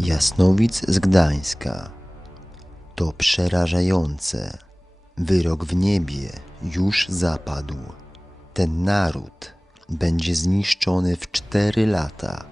Jasnowic z Gdańska. To przerażające. Wyrok w niebie już zapadł. Ten naród będzie zniszczony w cztery lata.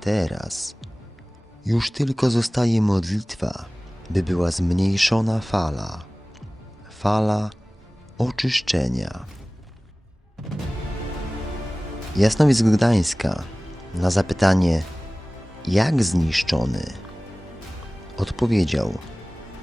Teraz już tylko zostaje modlitwa, by była zmniejszona fala. Fala oczyszczenia. Jasnowic Gdańska na zapytanie jak zniszczony? Odpowiedział: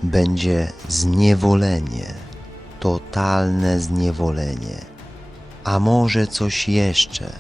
Będzie zniewolenie, totalne zniewolenie. A może coś jeszcze?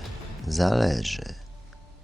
Zależy.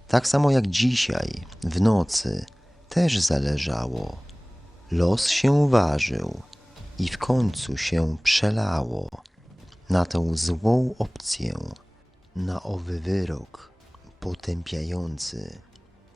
Tak samo jak dzisiaj, w nocy, też zależało. Los się ważył i w końcu się przelało na tę złą opcję, na owy wyrok potępiający.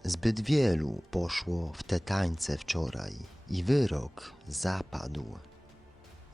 Zbyt wielu poszło w te tańce wczoraj i wyrok zapadł.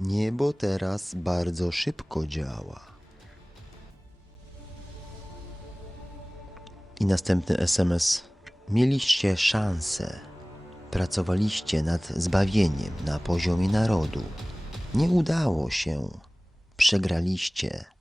Niebo teraz bardzo szybko działa. I następny SMS. Mieliście szansę. Pracowaliście nad zbawieniem na poziomie narodu. Nie udało się. Przegraliście.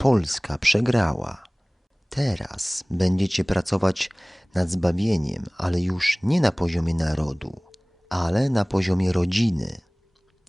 Polska przegrała. Teraz będziecie pracować nad zbawieniem, ale już nie na poziomie narodu, ale na poziomie rodziny.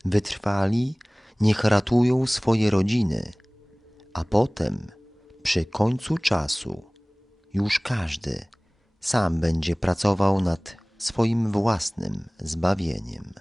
Wytrwali, niech ratują swoje rodziny, a potem, przy końcu czasu, już każdy sam będzie pracował nad swoim własnym zbawieniem.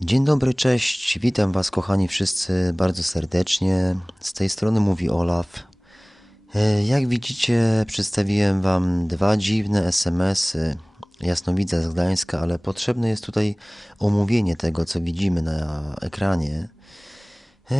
Dzień dobry, cześć, witam Was kochani wszyscy bardzo serdecznie. Z tej strony mówi Olaf. E, Jak widzicie, przedstawiłem Wam dwa dziwne SMS-y jasnowidza z Gdańska, ale potrzebne jest tutaj omówienie tego, co widzimy na ekranie. E,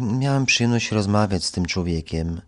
Miałem przyjemność rozmawiać z tym człowiekiem.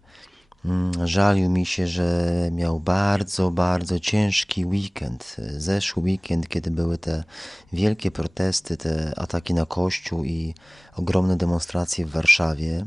Mm, Żalił mi się, że miał bardzo, bardzo ciężki weekend. Zeszły weekend, kiedy były te wielkie protesty, te ataki na kościół i ogromne demonstracje w Warszawie.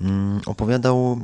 Mm, Opowiadał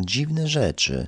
dziwne rzeczy.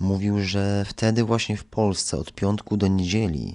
Mówił, że wtedy właśnie w Polsce od piątku do niedzieli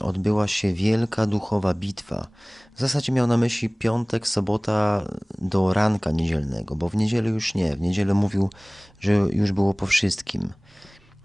odbyła się wielka duchowa bitwa. W zasadzie miał na myśli piątek, sobota do ranka niedzielnego, bo w niedzielę już nie. W niedzielę mówił, że już było po wszystkim.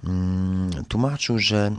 Mm, Tłumaczył, że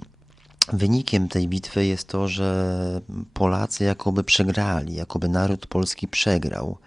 wynikiem tej bitwy jest to, że Polacy jakoby przegrali, jakoby naród polski przegrał.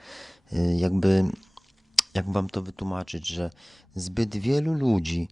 Y, Jakby jak wam to wytłumaczyć, że zbyt wielu ludzi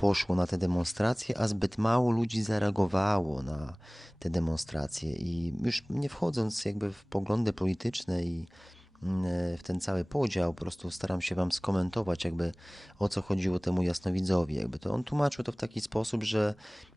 poszło na te demonstracje, a zbyt mało ludzi zareagowało na te demonstracje. I już nie wchodząc jakby w poglądy polityczne i mm, w ten cały podział, po prostu staram się wam skomentować, jakby o co chodziło temu jasnowidzowi. Jakby to on tłumaczył to w taki sposób, że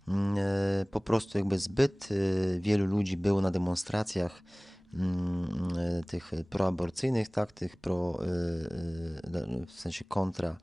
mm, e, po prostu jakby zbyt e, wielu ludzi było na demonstracjach mm, e, tych proaborcyjnych, tak, tych pro, e, e, w sensie kontra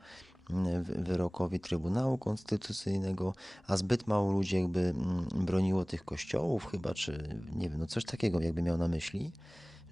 wyrokowi Trybunału Konstytucyjnego, a zbyt mało ludzi jakby mm, broniło tych kościołów chyba, czy nie wiem, no coś takiego jakby miał na myśli,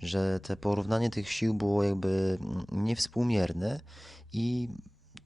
że te porównanie tych sił było jakby mm, niewspółmierne i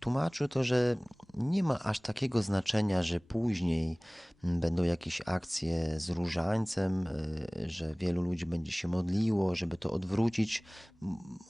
tłumaczył to, że nie ma aż takiego znaczenia, że później mm, będą jakieś akcje z różańcem, y, że wielu ludzi będzie się modliło, żeby to odwrócić.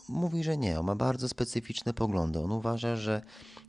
Mówi, że nie, on ma bardzo specyficzne poglądy. On uważa, że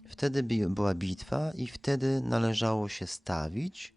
wtedy była bitwa i wtedy należało się stawić.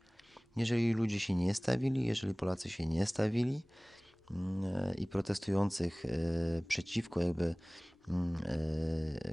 Jeżeli ludzie się nie stawili, jeżeli Polacy się nie stawili, mm, i protestujących e, przeciwko jakby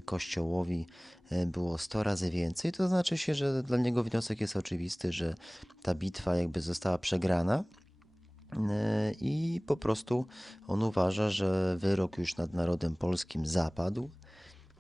kościołowi e, było 100 razy więcej, to znaczy się, że dla niego wniosek jest oczywisty, że ta bitwa jakby została przegrana. E, I po prostu on uważa, że wyrok już nad narodem polskim zapadł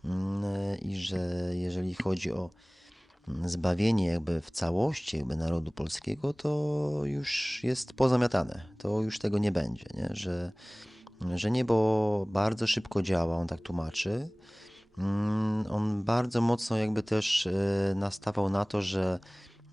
mm, e, i że jeżeli chodzi o mm, zbawienie jakby w całości jakby narodu polskiego, to już jest pozamiatane. To już tego nie będzie, nie? Że, że niebo bardzo szybko działa, on tak tłumaczy. Mm, On bardzo mocno jakby też e, nastawał na to, że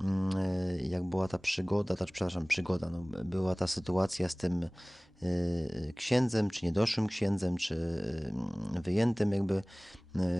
mm, e, jak była ta przygoda, ta, przepraszam, przygoda, no, była ta sytuacja z tym y, księdzem, czy niedoszłym księdzem, czy wyjętym jakby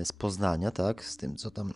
z Poznania, tak, z tym, co tam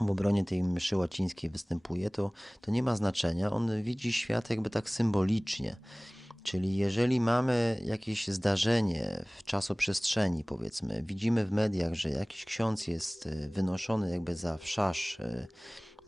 w obronie tej mszy łacińskiej występuje, to, to nie ma znaczenia. On widzi świat jakby tak symbolicznie. Czyli jeżeli mamy jakieś zdarzenie w czasoprzestrzeni, powiedzmy, widzimy w mediach, że jakiś ksiądz jest y, wynoszony jakby za wszasz, y,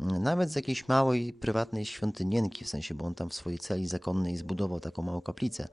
nawet z jakiejś małej, prywatnej świątynienki, w sensie, bo on tam w swojej celi zakonnej zbudował taką małą kaplicę,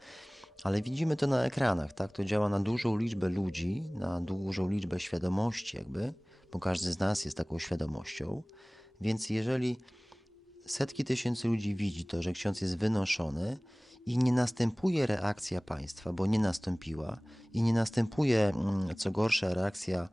ale widzimy to na ekranach, tak? To działa na dużą liczbę ludzi, na dużą liczbę świadomości jakby, bo każdy z nas jest taką świadomością, więc jeżeli setki tysięcy ludzi widzi to, że ksiądz jest wynoszony i nie następuje reakcja państwa, bo nie nastąpiła, i nie następuje, mm, co gorsza, reakcja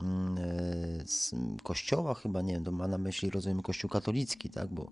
mm, e, z kościoła, chyba nie wiem, to ma na myśli, rozumiem, kościół katolicki, tak, bo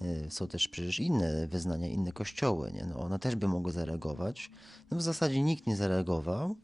e, są też przecież inne wyznania, inne kościoły, nie, no one też by mogły zareagować. No w zasadzie nikt nie zareagował,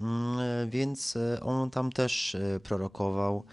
mm, e, więc on tam też prorokował.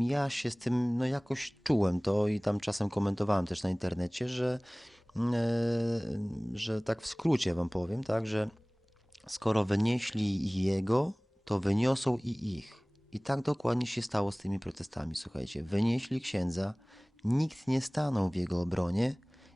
Ja się z tym no jakoś czułem to i tam czasem komentowałem też na internecie, że że tak w skrócie wam powiem, tak, że skoro wynieśli jego, to wyniosą i ich. I tak dokładnie się stało z tymi protestami, słuchajcie. Wynieśli księdza, nikt nie stanął w jego obronie,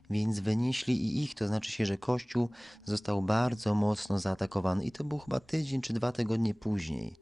więc wynieśli i ich. To znaczy się, że Kościół został bardzo mocno zaatakowany. I to był chyba tydzień czy dwa tygodnie później.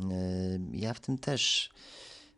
E, ja w tym też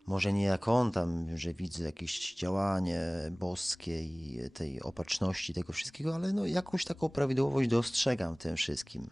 może nie jak on tam, że widzę jakieś działanie boskie i tej opatrzności tego wszystkiego, ale no jakąś taką prawidłowość dostrzegam w tym wszystkim.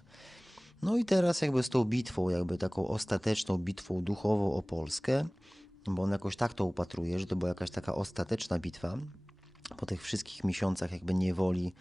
No i teraz jakby z tą bitwą, jakby taką ostateczną bitwą duchową o Polskę, bo on jakoś tak to upatruje, że to była jakaś taka ostateczna bitwa po tych wszystkich miesiącach jakby niewoli,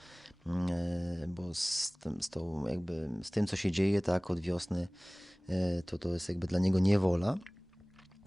mm, e, bo z tym, z tą jakby, z tym co się dzieje tak od wiosny, e, to to jest jakby dla niego niewola.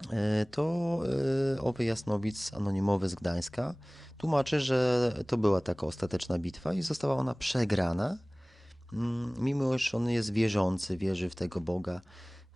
E, to e, Owy Jasnowic anonimowy z Gdańska tłumaczy, że to była taka ostateczna bitwa i została ona przegrana. Mm, mimo, że on jest wierzący, wierzy w tego Boga,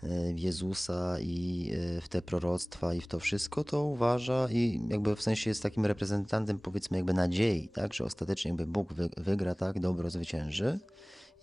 e, w Jezusa i w te proroctwa i w to wszystko, to uważa i jakby w sensie jest takim reprezentantem powiedzmy jakby nadziei, tak, że ostatecznie jakby Bóg wygra, tak, dobro zwycięży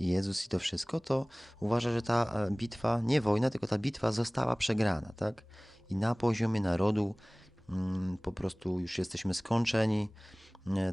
i Jezus i to wszystko, to uważa, że ta bitwa, nie wojna, tylko ta bitwa została przegrana, tak i na poziomie narodu mm, po prostu już jesteśmy skończeni.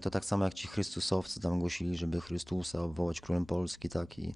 To tak samo jak ci Chrystusowcy tam głosili, żeby Chrystusa obwołać królem Polski, tak i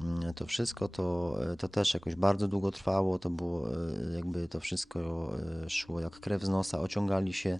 mm, to wszystko to, to też jakoś bardzo długo trwało, to było e, jakby to wszystko e, szło jak krew z nosa, ociągali się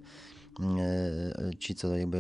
e, ci, co jakby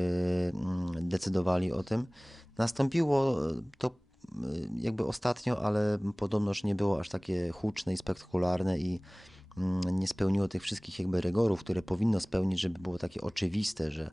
mm, decydowali o tym. Nastąpiło to jakby ostatnio, ale podobnoż nie było aż takie huczne i spektakularne i Mm, nie spełniło tych wszystkich jakby rygorów, które powinno spełnić, żeby było takie oczywiste, że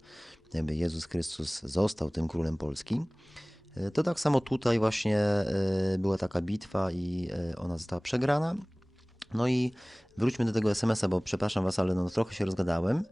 jakby Jezus Chrystus został tym królem Polski. E, to tak samo tutaj właśnie e, była taka bitwa i e, ona została przegrana. No i wróćmy do tego SMS-a, bo przepraszam Was, ale no trochę się rozgadałem.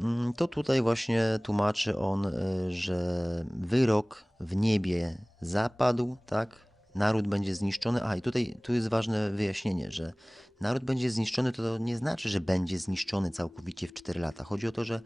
Mm, to tutaj właśnie tłumaczy on, że wyrok w niebie zapadł, tak? Naród będzie zniszczony. A i tutaj tu jest ważne wyjaśnienie, że naród będzie zniszczony, to nie znaczy, że będzie zniszczony całkowicie w 4 lata. Chodzi o to, że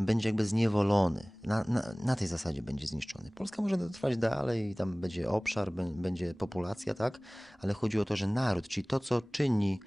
będzie jakby zniewolony. Na, na, na tej zasadzie będzie zniszczony. Polska może trwać dalej, tam będzie obszar, będzie populacja, tak? Ale chodzi o to, że naród, czyli to, co czyni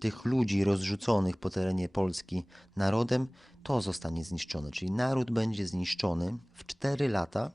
tych ludzi rozrzuconych po terenie Polski narodem, to zostanie zniszczone. Czyli naród będzie zniszczony w 4 lata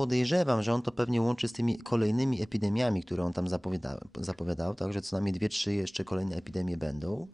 podejrzewam, że on to pewnie łączy z tymi kolejnymi epidemiami, które on tam zapowiadał, zapowiadał także co najmniej dwie, trzy jeszcze kolejne epidemie będą.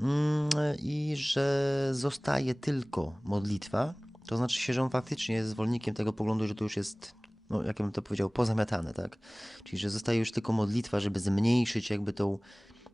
Mm, I że zostaje tylko modlitwa, to znaczy się, że on faktycznie jest zwolennikiem tego poglądu, że to już jest, no, jak bym to powiedział, pozamiatane, tak? Czyli, że zostaje już tylko modlitwa, żeby zmniejszyć jakby tą,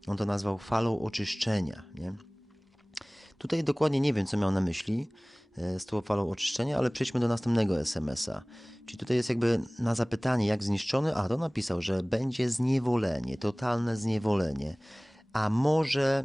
on to nazwał falą oczyszczenia, nie? Tutaj dokładnie nie wiem, co miał na myśli, z tą falą oczyszczenia, ale przejdźmy do następnego SMS-a. Czyli tutaj jest jakby na zapytanie, jak zniszczony, a to napisał, że będzie zniewolenie, totalne zniewolenie. A może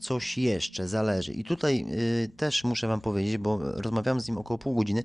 coś jeszcze zależy. I tutaj y, też muszę Wam powiedzieć, bo rozmawiałem z nim około pół godziny,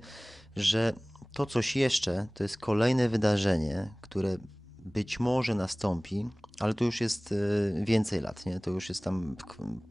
że to coś jeszcze to jest kolejne wydarzenie, które być może nastąpi, ale to już jest e, więcej lat, nie? To już jest tam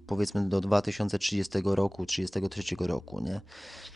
powiedzmy do 2030 roku, 33 roku, nie?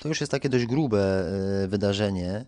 To już jest takie dość grube e, wydarzenie,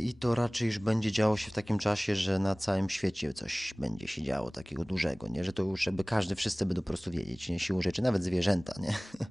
I to raczej już będzie działo się w takim czasie, że na całym świecie coś będzie się działo takiego dużego, nie? Że to już jakby każdy, wszyscy będą po prostu wiedzieć, nie? Siłą rzeczy, nawet zwierzęta, nie?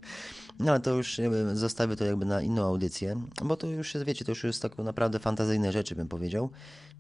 No ale to już jakby zostawię to jakby na inną audycję, bo to już jest, wiecie, to już jest tak naprawdę fantazyjne rzeczy, bym powiedział.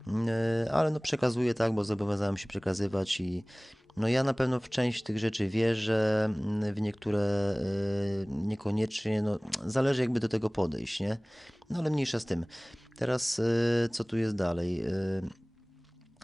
Eee, Ale no przekazuję tak, bo zobowiązałem się przekazywać i no ja na pewno w część tych rzeczy wierzę, mm, w niektóre y, niekoniecznie, no zależy jakby do tego podejść, nie? No ale mniejsza z tym. Teraz y, co tu jest dalej? Y,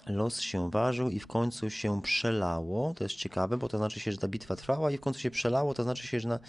Los się ważył i w końcu się przelało. To jest ciekawe, bo to znaczy się, że ta bitwa trwała i w końcu się przelało. To znaczy się, że na,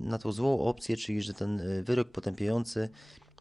na tą złą opcję, czyli że ten wyrok potępiający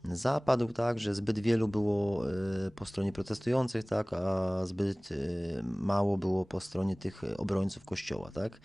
zapadł tak, że zbyt wielu było y, po stronie protestujących, tak, a zbyt y, mało było po stronie tych obrońców kościoła, tak.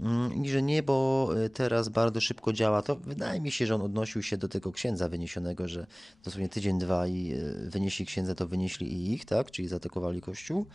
Mm, I że niebo y, teraz bardzo szybko działa, to wydaje mi się, że on odnosił się do tego księdza wyniesionego, że dosłownie tydzień, dwa i wynieśli księdza, to wynieśli i ich, tak, czyli zaatakowali kościół.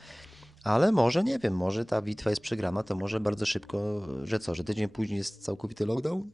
Ale może, nie wiem, może ta bitwa jest przegrana, to może bardzo szybko, że co, że tydzień później jest całkowity lockdown?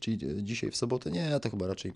Czyli dzisiaj w sobotę? Nie, to chyba raczej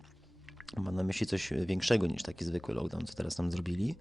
Mam na myśli coś większego niż taki zwykły lockdown, co teraz nam zrobili.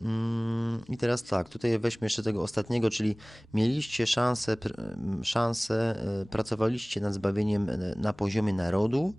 Mm, I teraz tak, tutaj weźmy jeszcze tego ostatniego, czyli mieliście szansę, pr- szansę, e, pracowaliście nad zbawieniem e, na poziomie narodu,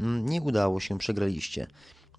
Mm, nie udało się, przegraliście.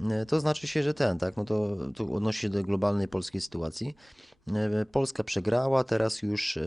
E, To znaczy się, że ten, tak, no to, to odnosi się do globalnej polskiej sytuacji. E, Polska przegrała, teraz już e,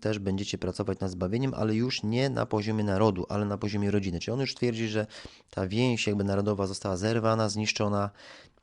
też będziecie pracować nad zbawieniem, ale już nie na poziomie narodu, ale na poziomie rodziny. Czyli on już twierdzi, że ta więź jakby narodowa została zerwana, zniszczona,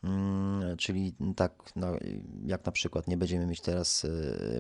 Mm, czyli tak no, jak na przykład nie będziemy mieć teraz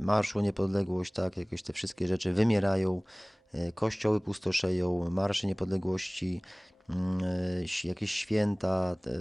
Marszu Niepodległość, tak, jakieś te wszystkie rzeczy wymierają, kościoły pustoszeją, marsze niepodległości, jakieś święta, te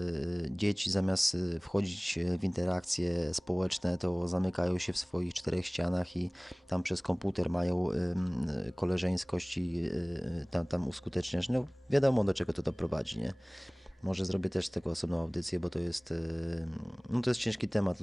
dzieci zamiast e, wchodzić w interakcje społeczne, to zamykają się w swoich czterech ścianach i tam przez komputer mają koleżeńskość i e, tam, tam uskuteczniasz. No wiadomo do czego to doprowadzi, nie? Może zrobię też z tego osobną audycję, bo to jest, e, no to jest ciężki temat.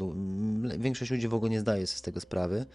Większość ludzi w ogóle nie zdaje sobie z tego sprawy.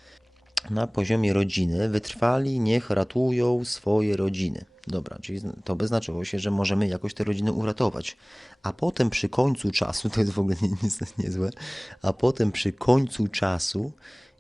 Na poziomie rodziny wytrwali, niech ratują swoje rodziny. Dobra, czyli to by znaczyło się, że możemy jakoś te rodziny uratować. A potem przy końcu czasu, to jest w ogóle nie, nie, niezłe, a potem przy końcu czasu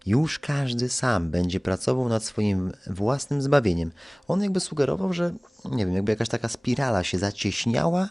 już każdy sam będzie pracował nad swoim własnym zbawieniem. On jakby sugerował, że nie wiem, jakby jakaś taka spirala się zacieśniała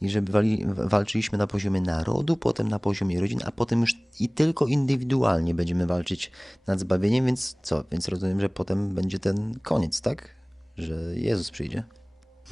i że wali, walczyliśmy na poziomie narodu, potem na poziomie rodzin, a potem już i tylko indywidualnie będziemy walczyć nad zbawieniem, więc co? Więc rozumiem, że potem będzie ten koniec, tak? Że Jezus przyjdzie.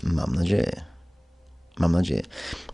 Mam nadzieję. Mam nadzieję.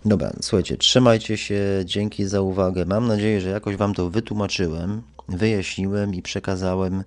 Dobra, słuchajcie, trzymajcie się, dzięki za uwagę. Mam nadzieję, że jakoś Wam to wytłumaczyłem, wyjaśniłem i przekazałem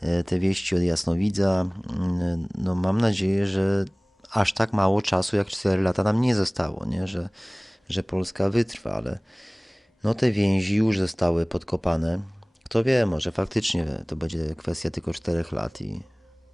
e, te wieści od jasnowidza. Mm, No, mam nadzieję, że aż tak mało czasu jak 4 lata nam nie zostało, nie? Że, że Polska wytrwa, ale no te więzi już zostały podkopane. Kto wie, może faktycznie to będzie kwestia tylko 4 lat i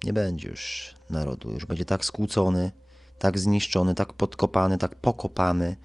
nie będzie już narodu. Już będzie tak skłócony, tak zniszczony, tak podkopany, tak pokopany,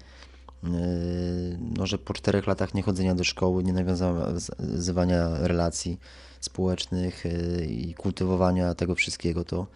yy, no, że po czterech latach niechodzenia do szkoły, nie nawiązywania relacji społecznych yy, i kultywowania tego wszystkiego, to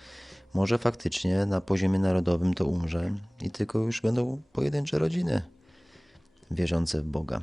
może faktycznie na poziomie narodowym to umrze i tylko już będą pojedyncze rodziny wierzące w Boga.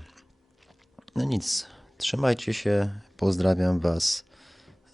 No nic, trzymajcie się, pozdrawiam Was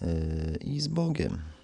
yy, i z Bogiem.